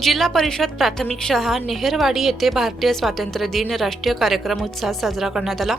जिल्हा परिषद प्राथमिक शाळा नेहरवाडी येथे भारतीय स्वातंत्र्य दिन राष्ट्रीय कार्यक्रम उत्साहात साजरा करण्यात आला.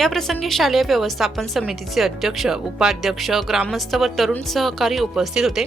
याप्रसंगी शालेय व्यवस्थापन समितीचे अध्यक्ष उपाध्यक्ष ग्रामस्थ व तरुण सहकारी उपस्थित होते.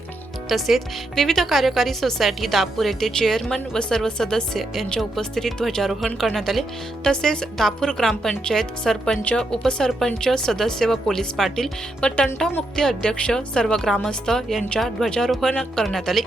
तसेच विविध कार्यकारी सोसायटी दापूर येथे चेअरमन व सर्व सदस्य यांच्या उपस्थितीत ध्वजारोहण करण्यात आले. तसेच दापूर ग्रामपंचायत सरपंच उपसरपंच सदस्य व पोलीस पाटील व तंटामुक्ती अध्यक्ष सर्व ग्रामस्थ यांच्या ध्वजारोहण करण्यात आले.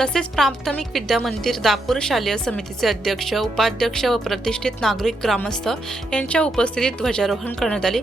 तसेच प्राथमिक विद्या मंदिर दापूर शालेय समितीचे अध्यक्ष उपाध्यक्ष व प्रतिष्ठित नागरिक ग्रामस्थ यांच्या उपस्थितीत ध्वजारोहण करण्यात आले.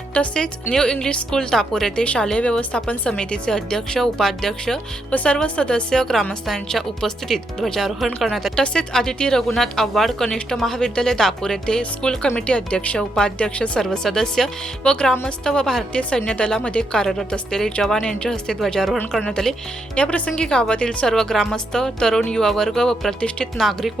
तसेच न्यू इंग्लिश स्कूल दापूर येथे शालेय व्यवस्थापन समितीचे अध्यक्ष उपाध्यक्ष व सर्व सदस्य ग्रामस्थांच्या उपस्थितीत ध्वजारोहण करण्यात आले. तसेच आदिती रघुनाथ आव्हाड कनिष्ठ महाविद्यालय दापूर येथे स्कूल कमिटी अध्यक्ष उपाध्यक्ष सर्व सदस्य व ग्रामस्थ व भारतीय सैन्य दलामध्ये कार्यरत असलेले जवान यांच्या हस्ते ध्वजारोहण करण्यात आले. याप्रसंगी गावातील सर्व ग्राम ग्रामस्थ तरुण युवा वर्ग व प्रतिष्ठित नागरिक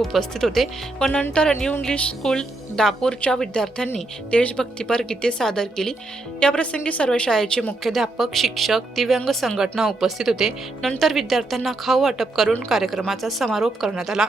उपस्थित होते व नंतर न्यू इंग्लिश स्कूल दापूरच्या विद्यार्थ्यांनी देशभक्तीपर गीते सादर केली. या प्रसंगी सर्व शाळेचे मुख्याध्यापक शिक्षक दिव्यांग संघटना उपस्थित होते. नंतर विद्यार्थ्यांना खाऊ वाटप करून कार्यक्रमाचा समारोप करण्यात आला.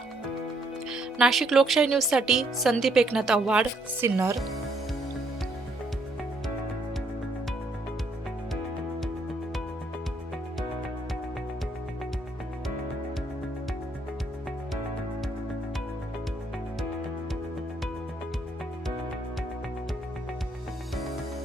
नाशिक लोकशाही न्यूजसाठी संदीप एकनाथ आव्हाड सिन्नर.